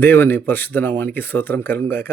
దేవుని పరిశుద్ధనామానికి స్తోత్రం కలుగుగాక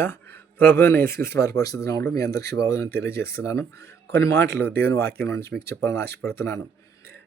ప్రభువుని యేసుక్రీస్తు వారి పరిశుద్ధనామంలో మీ అందరికి శుభావదనం తెలియజేస్తున్నాను. కొన్ని మాటలు దేవుని వాక్యం నుంచి మీకు చెప్పాలని ఆశపడుతున్నాను.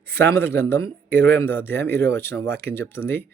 సామెత గ్రంథం ఇరవై ఎనిమిదో అధ్యాయం ఇరవై వచ్చిన వాక్యం చెప్తుంది.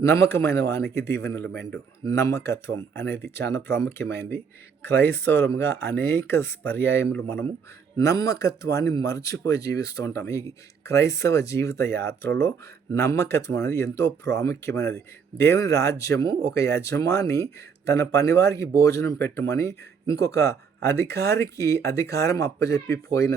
నమ్మకమైన వానికి దీవెనలు మెండు. నమ్మకత్వం అనేది చాలా ప్రాముఖ్యమైనది క్రైస్తవులముగా అనేక పర్యాయములు మనము నమ్మకత్వాన్ని మర్చిపోయి జీవిస్తూ ఉంటాం. ఈ క్రైస్తవ జీవిత యాత్రలో నమ్మకత్వం అనేది ఎంతో ప్రాముఖ్యమైనది. దేవుని రాజ్యము ఒక యజమాని తన పనివారికి భోజనం పెట్టమని ఇంకొక అధికారికి అధికారం అప్పజెప్పి పోయిన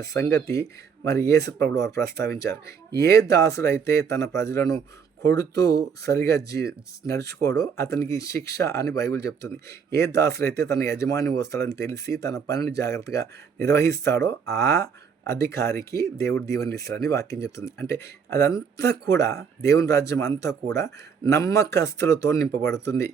సంగతి మరి యేసుప్రభులు వారు ప్రస్తావించారు. ఏ దాసుడైతే తన ప్రజలను కొడుతూ సరిగా జీ నడుచుకోడో. అతనికి శిక్ష అని బైబిల్ చెప్తుంది. ఏ దాసుడైతే తన యజమాని వస్తాడని తెలిసి తన పనిని జాగ్రత్తగా నిర్వహిస్తాడో ఆ అధికారికి దేవుడు దీవెనలు ఇస్తాడని వాక్యం చెప్తుంది. అంటే అదంతా కూడా దేవుని రాజ్యం అంతా కూడా నమ్మకస్తులతో నింపబడుతుంది.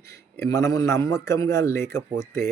మనము నమ్మకంగా లేకపోతే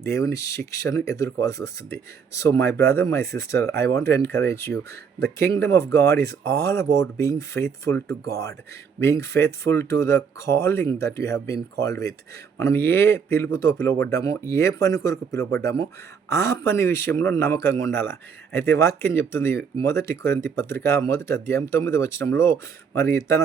దేవుని శిక్షను ఎదుర్కోవాల్సి వస్తుంది. So my brother my sister I want encourage you the kingdom of God is all about being faithful to God being faithful to the calling that you have been called with మనం ఏ పిలుపుతో పిలువబడ్డామో ఏ పని కొరకు పిలువబడ్డామో ఆ పని విషయంలో నమ్మకంగా ఉండాలి? అయితే వాక్యం చెప్తుంది మొదటి కొరింతి పత్రిక మొదటి అధ్యాయం తొమ్మిది వచనంలో మరి తన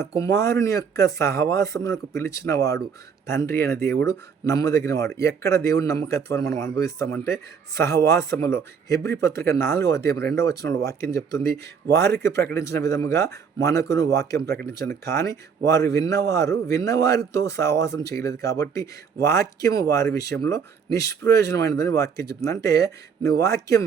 కుమారుని యొక్క సహవాసమునకు పిలిచిన వాడు తండ్రి అనే దేవుడు నమ్మదగినవాడు. ఎక్కడ దేవుని నమ్మకత్వాన్ని మనం అనుభవిస్తామంటే సహవాసములో. హెబ్రి పత్రిక నాలుగో అధ్యాయం రెండవ వచనంలో వాక్యం చెప్తుంది వారికి ప్రకటించిన విధముగా మనకును వాక్యం ప్రకటించను. కానీ వారు విన్నవారు విన్నవారితో సహవాసం చేయలేదు కాబట్టి వాక్యము వారి విషయంలో నిష్ప్రయోజనమైనదని వాక్యం చెప్తుంది. అంటే నువ్వు వాక్యం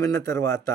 విన్న తర్వాత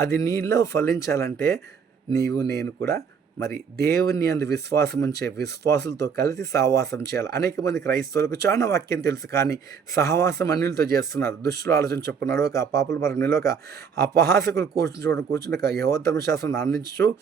అది నీలో ఫలించాలంటే నీవు నేను కూడా మరి దేవుని అందు విశ్వాసం ఉంచే విశ్వాసులతో కలిసి సహవాసం చేయాలి. అనేక మంది క్రైస్తవులకు చాలా వాక్యం తెలుసు కానీ సహవాసం అన్నిలతో చేస్తున్నారు. దుష్టులు ఆలోచన చెప్పున్నాడు ఒక పాపలు మరి నిలవక అపహాసకులు కూర్చుని చూడడం కూర్చుని యహోధర్మశాస్త్రం అందించు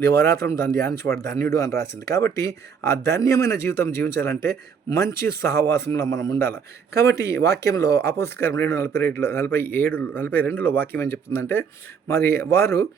దివరాత్రం దాన్ని ధ్యానించేవాడు ధన్యుడు అని రాసింది. కాబట్టి ఆ ధన్యమైన జీవితం జీవించాలంటే మంచి సహవాసంలో మనం ఉండాలి. కాబట్టి వాక్యంలో అపోస్కారం రెండు నలభై రెండులో నలభై ఏడు నలభై రెండులో వాక్యం ఏం చెప్తుందంటే మరి వారు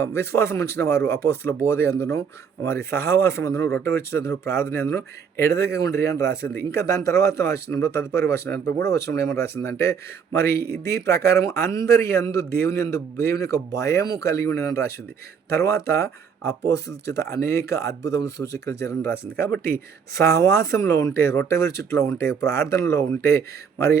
విశ్వాసం ఉంచిన వారు అపోస్తుల బోధ అందును మరి సహవాసం అందును రొట్టెవెచ్చినందును ప్రార్థన అందును ఎడదగా అని రాసింది. ఇంకా దాని తర్వాత వచనంలో తదుపరి వచనం ఎనభై మూడో వచనంలో ఏమని రాసిందంటే మరి ఇది ప్రకారం అందరి అందు దేవుని అందు దేవుని యొక్క భయము కలిగి ఉండని రాసింది. తర్వాత అపోస్తుల చేత అనేక అద్భుతమైన సూచకలు జరగని రాసింది. కాబట్టి సహవాసంలో ఉంటే రొట్టె విరుచుట్లో ఉంటే ప్రార్థనలో ఉంటే మరి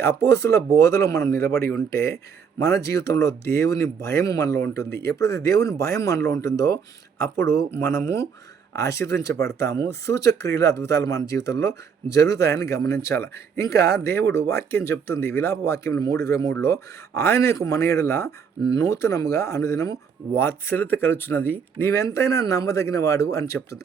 అపోస్తుల బోధలో మనం నిలబడి ఉంటే మన జీవితంలో దేవుని భయం మనలో ఉంటుంది. ఎప్పుడైతే దేవుని భయం మనలో ఉంటుందో అప్పుడు మనము ఆశీర్వించబడతాము సూచక్రియలు అద్భుతాలు మన జీవితంలో జరుగుతాయని గమనించాలి. ఇంకా దేవుడు వాక్యం చెప్తుంది. విలాప వాక్యం మూడు ఇరవై మూడులో ఆయనకు మన ఎడల నూతనముగా అనుదినము వాత్సల్యత కలుచున్నది నీవెంతైనా నమ్మదగిన వాడు అని చెప్తుంది.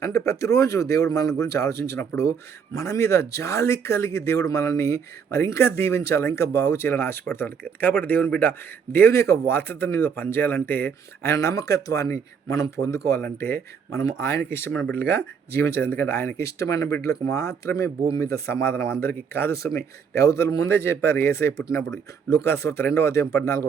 అంటే ప్రతిరోజు దేవుడు మన గురించి ఆలోచించినప్పుడు మన మీద జాలి కలిగి దేవుడు మనల్ని మరి ఇంకా దీవించాలి ఇంకా బాగు చేయాలని ఆశపడతాడు. కాబట్టి దేవుని బిడ్డ దేవుని యొక్క వాత్సల్యత మీద పనిచేయాలంటే ఆయన నమ్మకత్వాన్ని మనం పొందుకోవాలంటే మనము ఆయనకి ఇష్టమైన బిడ్డలుగా జీవించారు ఎందుకంటే ఆయనకి ఇష్టమైన బిడ్డలకు మాత్రమే భూమి మీద సమాధానం అందరికీ కాదు సుమి. దేవతలు ముందే చెప్పారు ఏసై పుట్టినప్పుడు. లుకాస్వర్త రెండవ అధ్యాయం పద్నాలుగు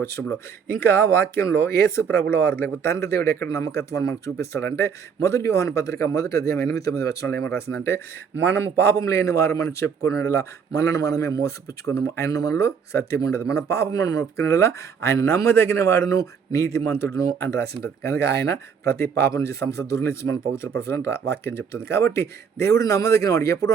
వచ్చరంలో ఇంకా వాక్యంలో యేసు ప్రభుల వారు లేకపోతే తండ్రి దేవుడు ఎక్కడ నమ్మకత్వాన్ని మనకు చూపిస్తాడంటే మొదటి యోహాన పత్రిక మొదటి అధ్యాయం ఎనిమిది తొమ్మిది వచనంలో ఏమని రాసిందంటే మనము పాపం లేని వారు మనం చెప్పుకునేలా మనల్ని మనమే మోసపుచ్చుకుందాము ఆయన మనలో సత్యం ఉండదు. మన పాపంలో ఒప్పుకునేలా ఆయన నమ్మదగిన వాడును నీతిమంతుడును అని రాసింటది. కనుక ఆయన ప్రతి పాపం నుంచి సంస్థ దుర్నిచ్చి మనం పవిత్రపరచడం వాక్యం చెప్తుంది. కాబట్టి దేవుడు నమ్మదగిన వాడు ఎప్పుడు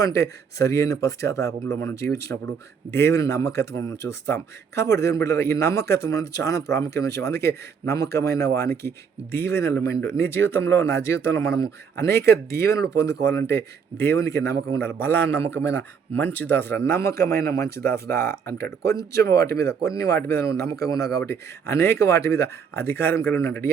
అంటే సరి అయిన పశ్చాత్తాపంలో మనం జీవించినప్పుడు దేవుని నమ్మకత్వం మనం చూస్తాం. కాబట్టి దేవుని బిడ్డ ఈ నమ్మకత్వం అనేది చాలా ప్రాముఖ్యమైన విషయం. అందుకే నమ్మకమైన వానికి దీవెనలు మెండు. నీ జీవితంలో నా జీవితంలో మనము అనేక దీవెనలు పొందుకోవాలంటే దేవునికి నమ్మకం ఉండాలి. బలా నమ్మకమైన మంచి దాసుడా నమ్మకమైన మంచి దాసుడా అంటాడు. కొంచెం వాటి మీద కొన్ని వాటి మీద నువ్వు నమ్మకంగా ఉన్నావు కాబట్టి అనేక వాటి మీద అధికారం కలిగి ఉన్నాడు ఈ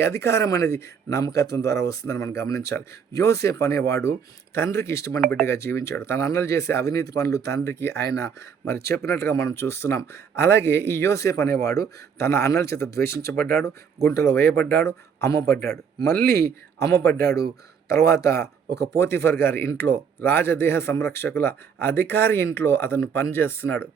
అధికారం అనేది నమ్మకత్వం ద్వారా వస్తుందని మనం గమనించాలి. యోసి యోసేఫ్ అనేవాడు తండ్రికి ఇష్టమైన బిడ్డగా జీవించాడు. తన అన్నలు చేసే అవినీతి పనులు తండ్రికి ఆయన మరి చెప్పినట్టుగా మనం చూస్తున్నాం. అలాగే ఈ యోసేఫ్ అనేవాడు తన అన్నల చేత ద్వేషించబడ్డాడు గుంటలో వేయబడ్డాడు అమ్మబడ్డాడు. మళ్ళీ అమ్మబడ్డాడు తర్వాత ఒక పోతిఫర్ గారి ఇంట్లో రాజదేహ సంరక్షకుల అధికారి ఇంట్లో అతను పనిచేస్తున్నాడు.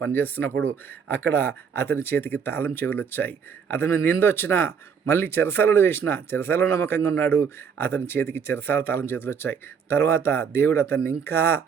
పనిచేస్తున్నప్పుడు అక్కడ అతని చేతికి తాళం చెవులు వచ్చాయి. అతను నిందొచ్చినా మళ్ళీ చెరసాలలో వేసిన చెరసాల నమ్మకంగా ఉన్నాడు. అతని చేతికి చెరసాల తాళం చేతులు వచ్చాయి. తర్వాత దేవుడు అతన్ని ఇంకా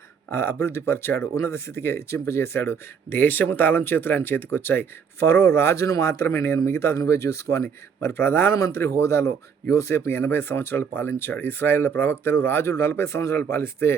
అభివృద్ధిపరిచాడు ఉన్నత స్థితికి హెచ్చింపజేశాడు దేశము తాళం చేతులు ఆయన చేతికి వచ్చాయి ఫరో రాజును మాత్రమే నేను మిగతా నువ్వే చూసుకొని మరి ప్రధానమంత్రి హోదాలో యోసేపు ఎనభై సంవత్సరాలు పాలించాడు. ఇస్రాయేల్ ప్రవక్తలు రాజులు నలభై సంవత్సరాలు పాలిస్తే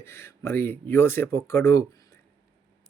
మరి యోసేపు ఒక్కడు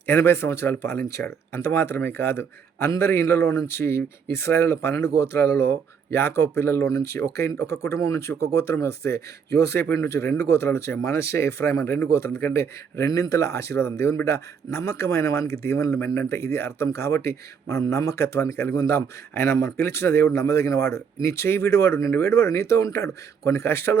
ఎనభై సంవత్సరాలు పాలించాడు. అంత మాత్రమే కాదు అందరి ఇళ్ళలో నుంచి ఇస్రాయేల్ పన్నెండు గోత్రాలలో యాకో పిల్లల్లో నుంచి ఒక ఒక కుటుంబం నుంచి ఒక గోత్రం వస్తే యోసేపు నుంచి రెండు గోత్రాలు వచ్చాయి. మనషే ఎఫ్రాయిమ్ అని రెండు గోత్రాలు. ఎందుకంటే రెండింతల ఆశీర్వాదం. దేవుని బిడ్డ నమ్మకమైన వానికి దీవెనలు మెండంటే ఇది అర్థం. కాబట్టి మనం నమ్మకత్వాన్ని కలిగి ఉందాం. ఆయన మనం పిలిచిన దేవుడు నమ్మదగిన వాడు. నీ చేయి విడివాడు నిన్ను విడివాడు నీతో ఉంటాడు. కొన్ని కష్టాలు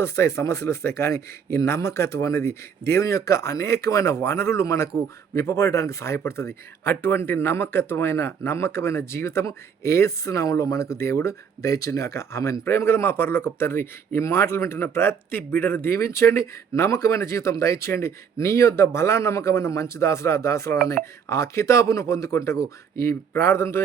వస్తాయి సమస్యలు వస్తాయి. కానీ ఈ నమ్మకత్వం అనేది దేవుని యొక్క అనేకమైన వనరులు మనకు విప్పబడడానికి సహాయపడుతుంది. అటువంటి నమ్మకత్వమైన నమ్మకమైన జీవితము ఏసునామంలో మనకు దేవుడు దయచుగాక ఆమెన్. ప్రేమగల మా పరలోకపు తండ్రి ఈ మాటలు వింటున్న ప్రతి బిడ్డను దీవించండి నమ్మకమైన జీవితం దయచేయండి. నీ యొద్ద బలా నమ్మకమైన మంచి దాసరా దాసరా అనే ఆ కితాబును పొందుకుంటకు ఈ ప్రార్థనతో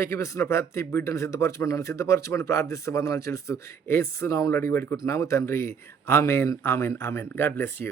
ఏకీపిస్తున్న ప్రతి బిడ్డను సిద్ధపరచమని నన్ను సిద్ధపరచమని ప్రార్థిస్తూ వందనాలు చెల్లిస్తూ ఏసునామంలో అడిగి పెట్టుకుంటున్నాము తండ్రి. Amen amen amen. God bless you.